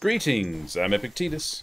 Greetings, I'm Epictetus.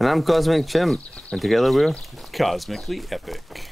And I'm Cosmic Chimp, and together we're Cosmically Epic.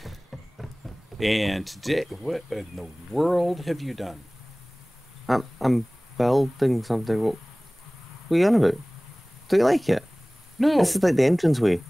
And today, what in the world have you done? I'm I'm building something. What, what are you on about? Do you like it? No, This is like the entranceway.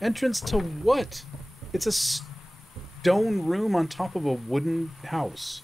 entrance to what? It's a stone room on top of a wooden house.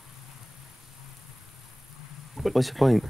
What's your point?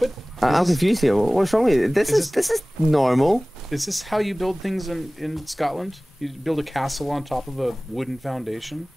But I, I'm confused here. What's wrong with it? This Is is this is normal. is this how you build things in, in Scotland? You build a castle on top of a wooden foundation?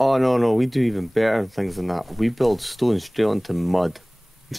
Oh no no, we do even better things than that. We build stone straight onto mud.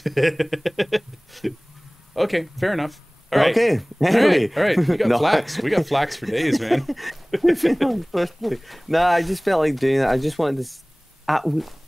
Okay, fair enough. All right. Okay. All Anyway. right, all right. We got No. flax. We got flax for days, man. nah, I just felt like doing it. I just wanted to. I,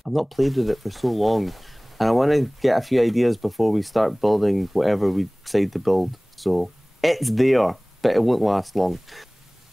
I've not played with it for so long, and I want to get a few ideas before we start building whatever we decide to build. So it's there, but it won't last long.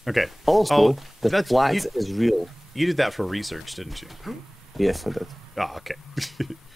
Okay. Also, Oh, the that's- flax you- is real. You did that for research, didn't you? Yes, I did. Oh, okay.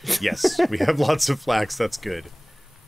yes, we have lots of flax. That's good.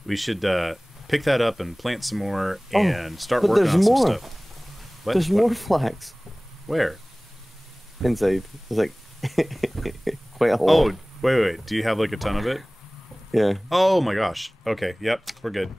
We should uh, pick that up and plant some more Oh, and start but working on more. some stuff. What? There's What? more flax Where? inside. It's like quite a lot. Oh, wait, wait. Do you have like a ton of it? yeah. Oh my gosh. Okay. Yep. We're good.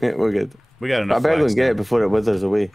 yeah, we're good. We got enough. I better get it before it withers away.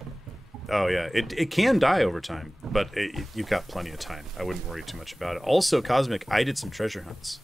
Oh yeah. It it can die over time, but it, it- you've got plenty of time. I wouldn't worry too much about it. Also, Cosmic, I did some treasure hunts.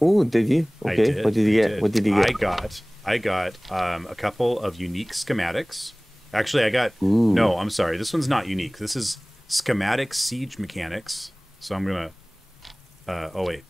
Oh, did you? Okay. did, What did you I get? What did you get? I got I got um, a couple of unique schematics. Actually, I got Ooh. no. I'm sorry. This one's not unique. This is schematic siege mechanics. So I'm gonna. Uh, oh wait,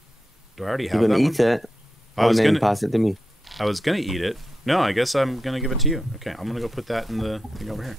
do I already have You're gonna eat one? it, I was then gonna. pass it to me. I was gonna eat it. No, I guess I'm gonna give it to you. Okay, I'm gonna go put that in the thing over here.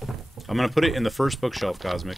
I'm gonna put it in the first bookshelf, Cosmic,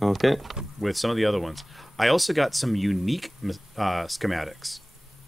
Okay. with some of the other ones. I also got some unique uh, schematics.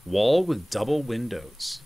Wall with double windows.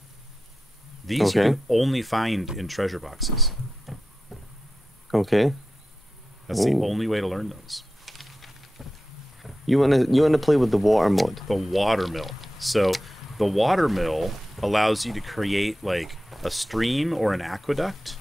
These Okay. you can only find in treasure boxes. Okay. That's the only way to learn those. You wanna you wanna play with the water mod? The water mill. So the water mill allows you to create like a stream or an aqueduct,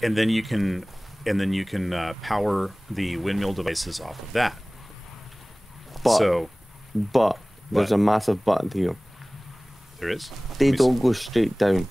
and then you can and then you can uh, power the windmill devices off of that. But so but there's What? a massive button here. there is. They me see. don't go straight down.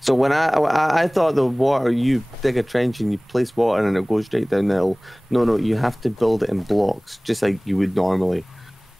So when I, I I thought the water you dig a trench and you place water and it goes straight down the hill. No, no, you have to build it in blocks, just like you would normally.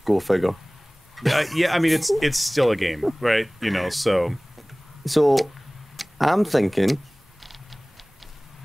Go figure. Uh, yeah, I mean it's it's still a game, right? You know, so So I'm thinking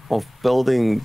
of building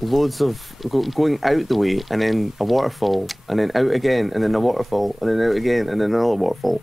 loads of go, going out the way and then a waterfall and then out again and then a waterfall and then out again and then another waterfall.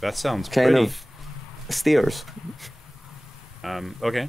that sounds Kind pretty. of stairs. Um, okay.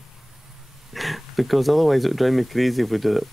Because otherwise it would drive me crazy if we did it.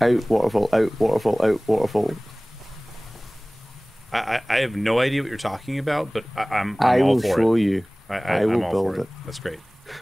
Out, waterfall, out, waterfall, out, waterfall. I, I, have no idea what you're talking about, but I, I'm, I'm I all will for show it. you. I, I, I will build it. it. That's great.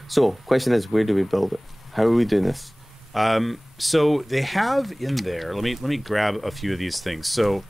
So, question is, where do we build it? How are we doing this? Um, so they have in there. Let me let me grab a few of these things. So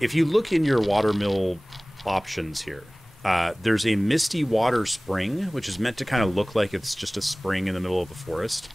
if you look in your watermill options here, uh, there's a misty water spring, which is meant to kind of look like it's just a spring in the middle of a forest.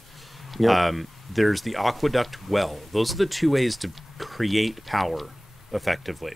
Yep. Um, there's the aqueduct well. Those are the two ways to create power effectively.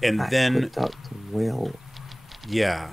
And then Aqueduct well. yeah,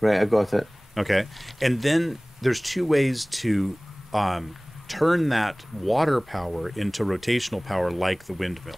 Right, I got it. Okay. And then there's two ways to um, turn that water power into rotational power like the windmill.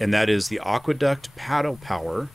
And that is the aqueduct paddle power,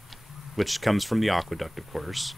which comes from the aqueduct, of course.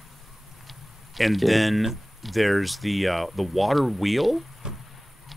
And Okay. then there's the uh, the water wheel.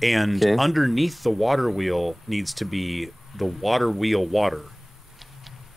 And Okay. underneath the water wheel needs to be the water wheel water.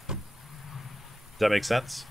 Does that make sense?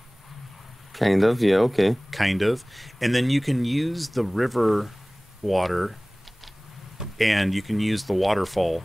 Kind of, yeah, okay. kind of. And then you can use the river water and you can use the waterfall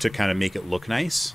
to kind of make it look nice.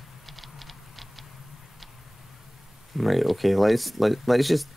Right, okay, let's let, let's just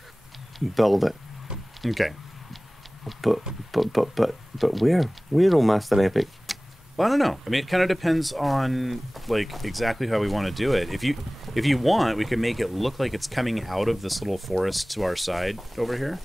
build it. Okay. But but but but but where? Where, oh Master Epic? Well, I don't know. I mean, it kind of depends on like exactly how we want to do it. If you if you want, we can make it look like it's coming out of this little forest to our side over here.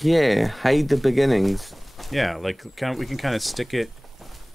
Yeah, hide the beginnings. Yeah, like kind of, we can kind of stick it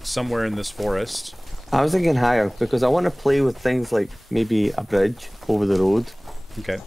somewhere in this forest. I was thinking higher because I want to play with things like maybe a bridge over the road. Okay.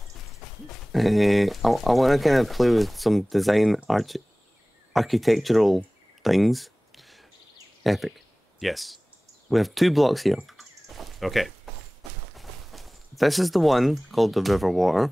Uh, I, I want to kind of play with some design arch- architectural things. Epic. Yes. We have two blocks here. Okay. This is the one called the river water,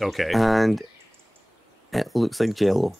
Okay. and it looks like jello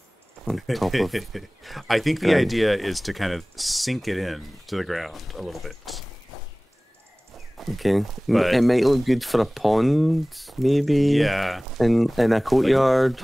on top of. I think the Right. idea is to kind of sink it in to the ground a little bit. Okay, But- it might look good for a pond, maybe. Yeah. In in a courtyard.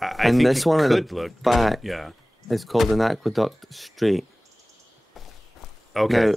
I, I And think this it one at the could look good. back- Yeah. It's called an aqueduct straight. Okay. Now,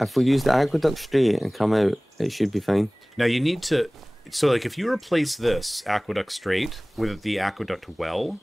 if we use the aqueduct straight and come out, it should be fine. Now you need to so like if you replace this aqueduct straight with the aqueduct well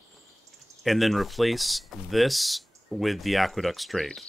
and then replace this with the aqueduct straight.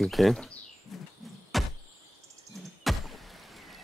Okay.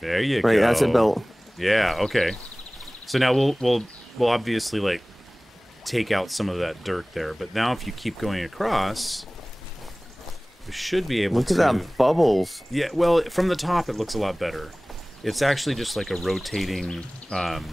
There you Right, go. that's it built. Yeah, okay. So now we'll we'll we'll obviously like take out some of that dirt there, but now if you keep going across we should be able Look to Look at that bubbles. Yeah, well, from the top it looks a lot better. It's actually just like a rotating um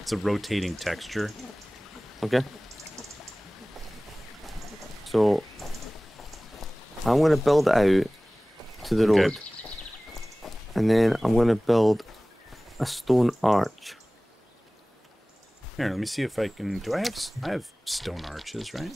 it's a rotating texture. Okay. So I'm gonna build it out to the Okay. road. And then I'm gonna build a stone arch. Here, let me see if I can. Do I have? I have stone arches, right?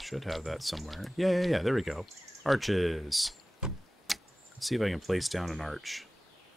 Should have that somewhere. Yeah, yeah, yeah. There we go. Arches. Let's see if I can place down an arch.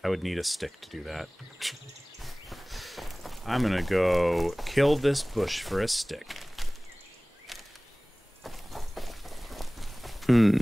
I would need a stick to do that. I'm gonna go kill this bush for a stick. Hmm.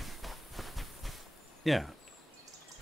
Yeah.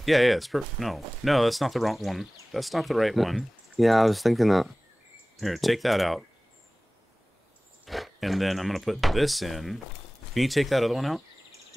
Yeah, yeah. It's per- no, no. That's not the wrong one. That's not the right No. one. Yeah, I was thinking that. Here, take that out. And then I'm gonna put this in. Can you take that other one out?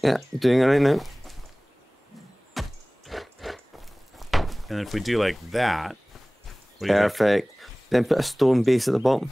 Yeah, doing it right now. And if we do like that, do? Perfect. Then put a stone base at the bottom.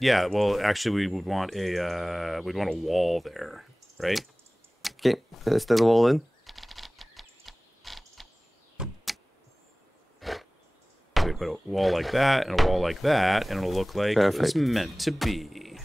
Yeah, well, actually, we would want a uh, we'd want a wall there, right? Okay, this to the wall in. So we put a wall like that and a wall like that, and it'll look like it was meant to be.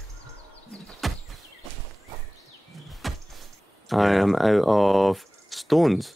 I am out of stones.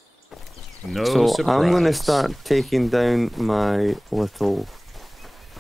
No so surprise. I'm gonna start taking down my little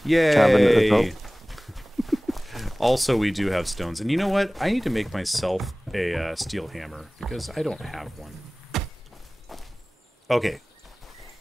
Yay! cabin at the top. also, we do have stones, and you know what? I need to make myself a uh, steel hammer because I don't have one. Okay,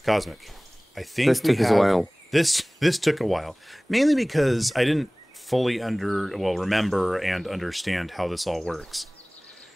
cosmic. I think This took us a while. This this took a while, mainly because I didn't fully under well remember and understand how this all works.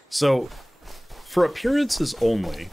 So, for appearances only,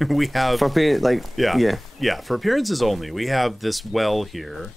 we have For like yeah. yeah. Yeah, for appearances only, we have this well here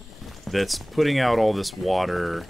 that's putting out all this water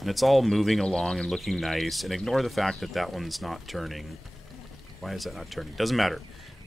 and it's all moving along and looking nice and ignore the fact that that one's not turning. Why is that not turning? Doesn't matter.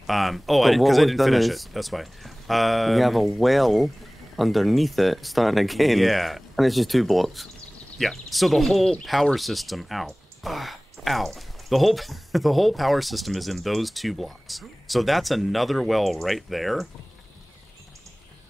Um, oh, I because I didn't finish is- it. That's why. Um, we have a well underneath it starting again. Yeah. And it's just two blocks. Yeah. So the whole power system, ow, Ah, ow, the whole the whole power system is in those two blocks. So that's another well right there.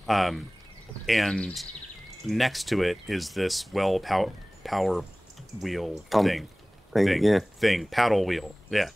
Um, and next to it is this well power power wheel Pump thing, Thing, thing, yeah. thing, paddle wheel. Yeah.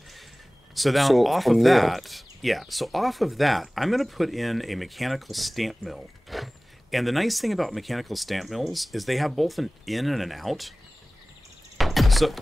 So now So off of there- that, yeah. So off of that, I'm going to put in a mechanical stamp mill. And the nice thing about mechanical stamp mills is they have both an in and an out. So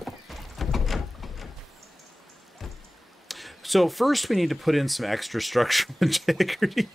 So first we need to put in some extra structural integrity.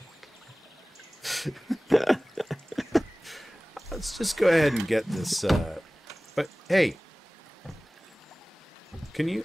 Let's just go ahead and get this uh but hey. Can you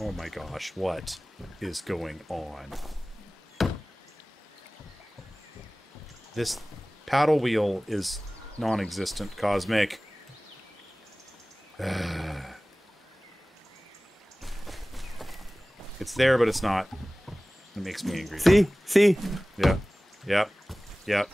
Oh my gosh, what is going on? This paddle wheel is non-existent cosmic. There, but it's not. It makes me angry. See, see. Yeah. Yep. Yep.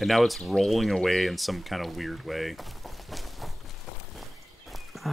And now it's rolling away in some kind of weird way.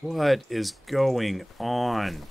what is going on?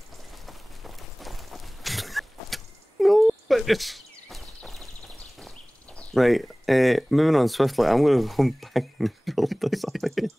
No. But it's Right. Uh, moving on swiftly. I'm gonna go back and build this up again.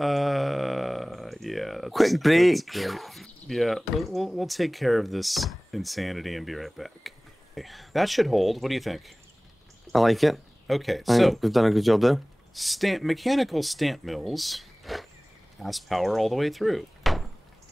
uh yeah. That's, Quick break. Yeah, we'll, we'll we'll take care of this insanity and be right back. That should hold. What do you think? I like it. Okay, I so we've done a good job there. stamp mechanical stamp mills pass power all the way through.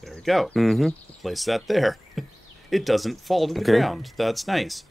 There we go. Mm-hmm. Place that there. It doesn't fall to the Okay. ground. That's nice.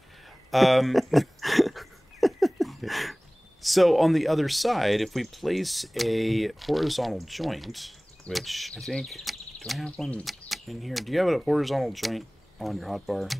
Um, so on the other side, if we place a horizontal joint, which I think, do I have one in here? Do you have a horizontal joint on your hotbar?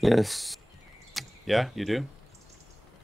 Yes. Yeah, you do.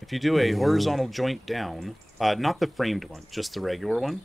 If you do a horizontal joint down, uh, not the framed one, just the regular one,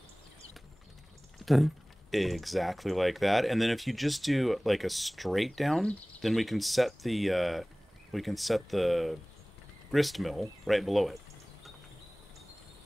Done. exactly like that. And then if you just do like a straight down, then we can set the uh, we can set the grist mill right below it.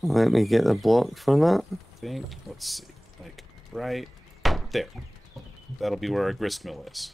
Let me get the block for that. I think. Let's see, like right there. That'll be where our grist mill is.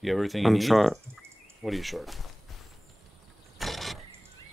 You have everything you I'm need. short. What are you short?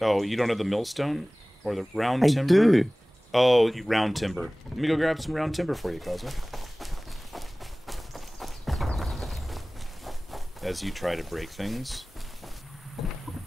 Oh, you don't have the millstone or the round I timber. I do. Oh, you, round timber. Let me go grab some round timber for you, Cosmo. As you try to break things.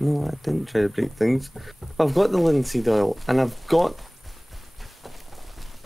No, I didn't try to break things. I've got the linseed oil, and I've got.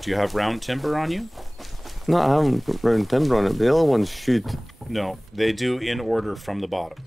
Do you have round timber on you? No, I haven't put round timber on it. The other ones should. No, they do in order from the bottom.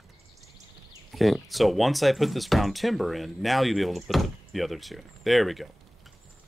Okay. So once I put this round timber in, now you'll be able to put the, the other two in. There we go.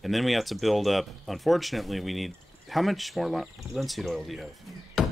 And then we have to build up. Unfortunately, we need. How much more linseed oil do you have?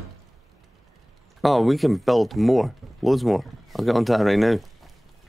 Oh, we can build more. Loads more. I'll get onto that right now.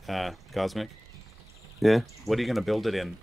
Uh, Cosmic? Yeah. What are you going to build it in?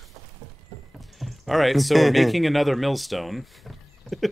All right, so we're making another millstone.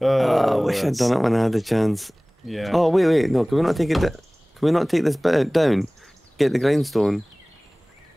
Oh, I oh, wish I'd done it when I had the chance. Yeah. Oh, wait, wait. No, can we not take it? Can we not take this bit down? Get the grindstone.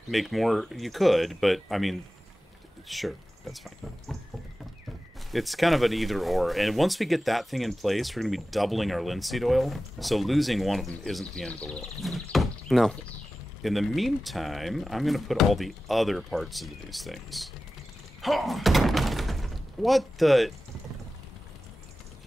Make more. You could, but I mean, sure, that's fine. It's kind of an either or. And once we get that thing in place, we're going to be doubling our linseed oil. So losing one of them isn't the end of the world. No. In the meantime, I'm going to put all the other parts into these things. What the?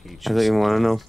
He I don't even want to know.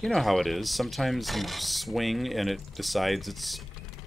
You know how it is. Sometimes you swing and it decides it's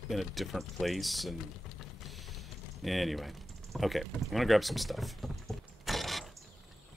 in a different place and anyway. Okay, I'm gonna grab some stuff.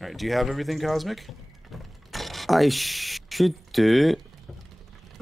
Alright, do you have everything, Cosmic? I should do.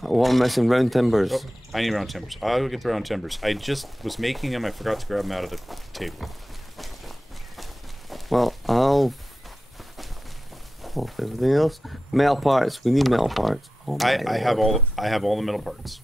What I'm missing, round timbers. Oh, I need round timbers. I'll go get the round timbers. I just was making them, I forgot to grab them out of the table. Well, I'll. Oh, everything else. Metal parts. We need metal parts. Oh I, I have all I have all the metal parts.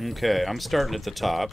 Okay, I'm starting at the top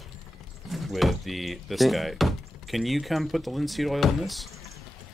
with the this guy. Can you come put the linseed oil in this?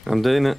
I'm doing it.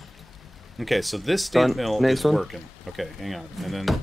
Okay, so this stamp mill Next is one. working. Okay, hang on. And then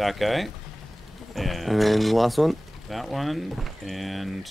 that guy. And And then the last one. that one. And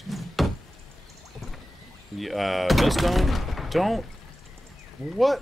the uh millstone. Don't what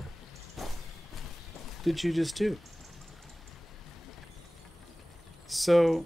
did you just do? So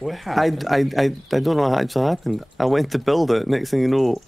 what happened? I, I, I don't know how it actually happened. I went to build it. Next thing you know,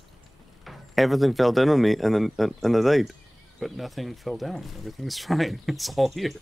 everything fell down on me, and then and, and I died. but nothing fell down. Everything's fine. It's all here.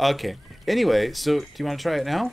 Okay. Anyway, so do you want to try it now?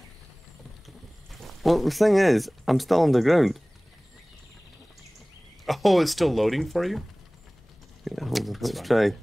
Well, the thing is, I'm still underground. Oh, it's still loading for you? Yeah, hold on, let's fine. try.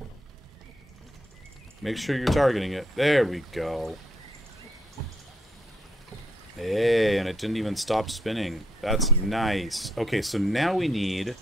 Make sure you're targeting it. There we go. Hey, and it didn't even stop spinning. That's nice. Okay, so now we need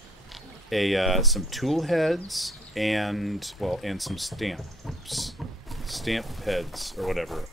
a uh, some tool heads and well, and some stamps, stamp heads or whatever.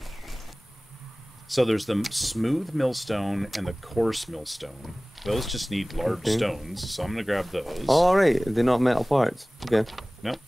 So there's the smooth millstone and the coarse millstone. Those just need large Okay. stones, so I'm gonna grab those. All right. They're not metal parts. Okay. Nope.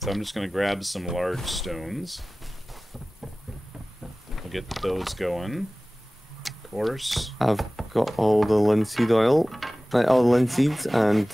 So I'm just gonna grab some large stones. We'll get those going. Coarse. I've got all the linseed oil, like all the linseeds and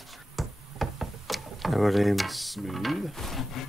our um, Smooth.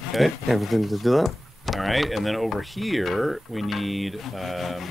Okay. everything to do that. All right, and then over here we need um,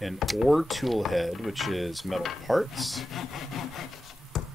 an ore tool head, which is metal parts,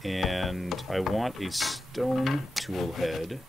and I want a stone tool head.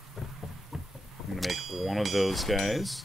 I'm gonna make one of those guys.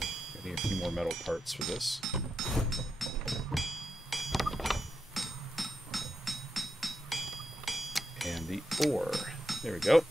I need a few more metal parts for this. And the ore. There we go.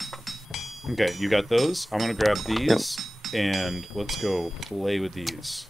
Okay, you got those. I'm gonna grab these and let's go play with these.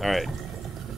All right.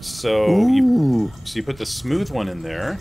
So you so you put the smooth one in there,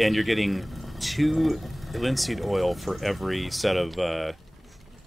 and you're getting two linseed oil for every set of uh,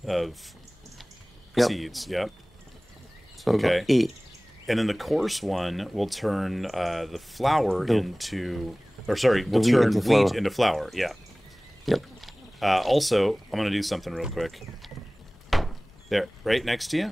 of Yep. seeds. Yep. So Okay. eight. And then the coarse one will turn uh, the flour The- into, or sorry, will wheat turn into wheat flour. into flour. Yeah. Yep. Uh, also, I'm gonna do something real quick. There, right next to you,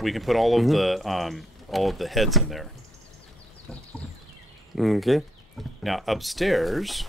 we can put all of Mhm. the um, all of the heads in there. Okay. Now upstairs,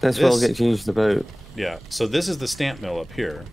This, will This- get changed about. yeah. So this is the stamp mill up here,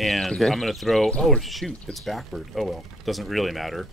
and Okay. I'm gonna throw. Oh shoot, it's backward. Oh well, doesn't really matter.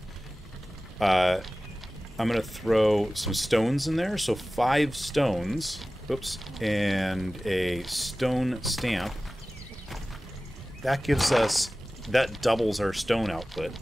Uh, I'm gonna throw some stones in there. So five stones. Oops, and a stone stamp. That gives us that doubles our stone output.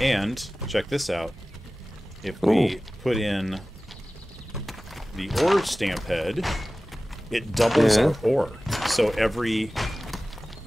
And check this out. If we Ooh. put in the ore stamp head, it doubles Yeah. our ore. So every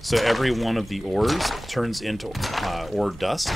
so every one of the ores turns into uh, ore dust.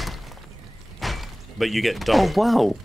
But you get double. Oh wow.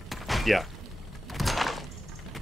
Yeah.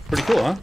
Pretty cool, huh?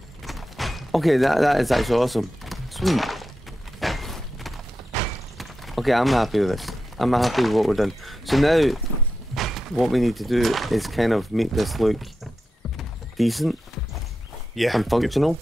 Okay, that that is actually awesome. Sweet. Okay, I'm happy with this. I'm happy with what we're done. So now, what we need to do is kind of make this look decent Yeah. and functional,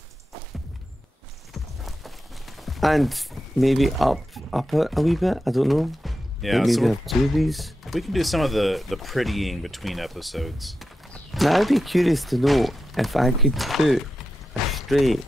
and maybe up up it a wee bit. I don't know. Yeah, maybe so we're- have two of these. we can do some of the the prettying between episodes. Now I'd be curious to know if I could put a straight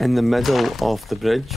in the middle of the bridge.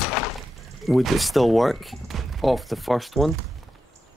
Would it still work off the first one?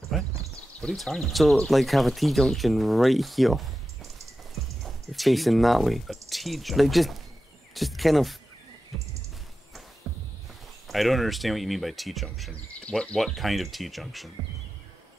What? What are you talking about? So like have a T junction right here, facing that way. A T junction. Like just, just kind of. I don't understand what you mean by T junction. What what kind of T junction?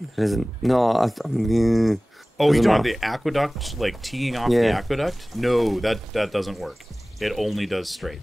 It isn't. No, I, I mean, Oh, you don't have the aqueduct like teeing off the aqueduct? No, that that doesn't work. It only does straight.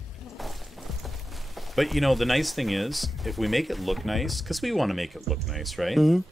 But you know, the nice thing is, if we make it look nice, because we want to make it look nice, right? Mhm.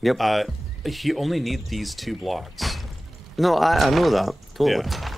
Yep. Uh, you only need these two blocks. no, I, I know that totally. Yeah.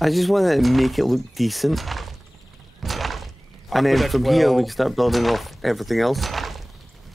I just want to make it look decent, and then from here we can start building off everything else.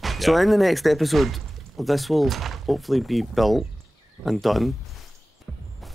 Yeah. So in the next episode, this will hopefully be built and done.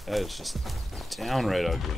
That is just downright ugly.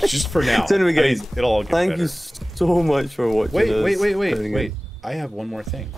Just for now. Anyway, I mean, guys, it'll all get Thank better. you so much for watching. Wait, this wait, wait, wait, wait. I have one more thing.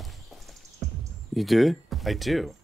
You do? I do.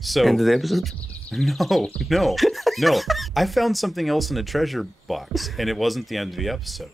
So End of the episode? No, no, no. I found something else in a treasure box, and it wasn't the end of the episode.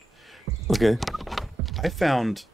Okay. I found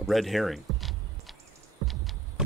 a red herring.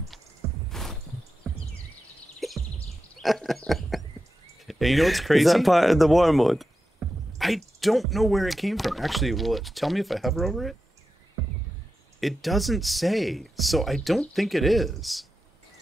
and you know what's crazy? Is that part of the water mod? I don't know where it came from. Actually, will it tell me if I hover over it? It doesn't say, so I don't think it is.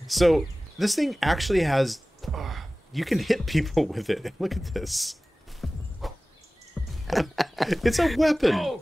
So this thing actually has. ah, you can hit people with it. Look at this. it's a weapon.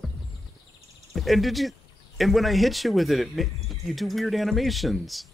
And did you? And when I hit you with it, it ma- you do weird animations.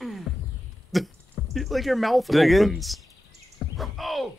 like your mouth Do it again. opens. Oh.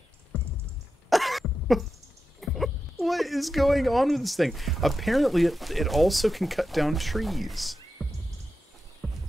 what is going on with this thing? Apparently, it, it also can cut down trees.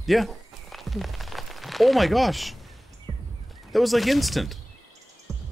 Yeah. Oh my gosh. That was like instant.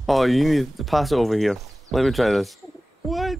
Oh, you need to pass it over here. Let me try this. What?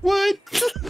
What?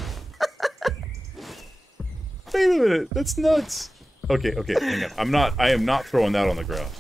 Wait a minute. That's nuts. Okay, okay, hang on. I'm not I am not throwing that on the ground.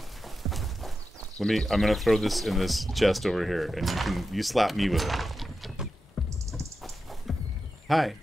Let me I'm gonna throw this in this chest over here and you can you slap me with it. Hi.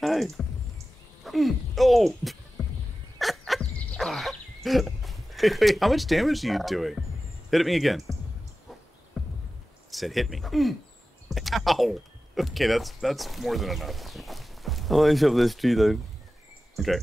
Hi. Mm. Oh wait, wait, how much damage are you doing? Hit at me again. said hit me. Mm. Ow! Okay, that's that's more than enough. I want to shove this tree down. Okay.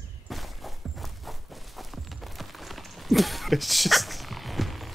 it's just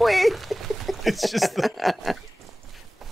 Wait. it's just the...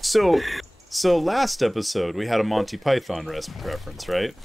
so so last episode we had a Monty Python res- reference, right?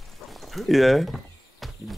Yeah.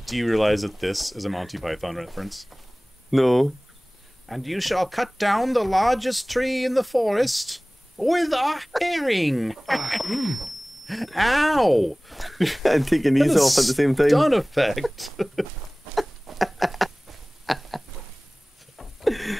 Do you realize that this is a Monty Python reference? No. And you shall cut down the largest tree in the forest with a herring. Ow! and take your knees off at the same time. Stun effect.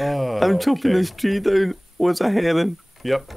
Oh, I'm chopping okay. this tree down with a herring. Yep.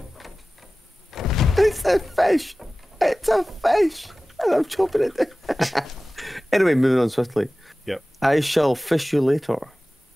It's a fish. It's a fish. And I'm chopping it down. anyway, moving on swiftly. Yep. I shall fish you later,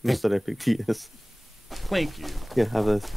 Mr. Epictetus. Thank you. Yeah, have this.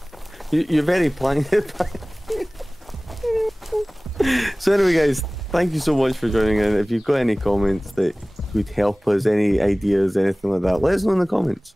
You, you're very planked. so anyway, guys, thank you so much for joining in. If you've got any comments that would help us, any ideas, anything like that, let us know in the comments.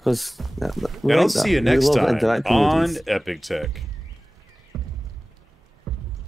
Because uh, And I'll see you next time on EpikTek.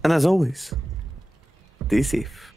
And as always, stay safe.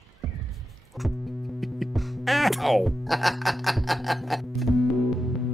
Ow!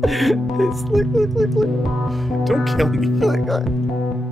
Look, look, look, look. Don't kill me. Oh my god.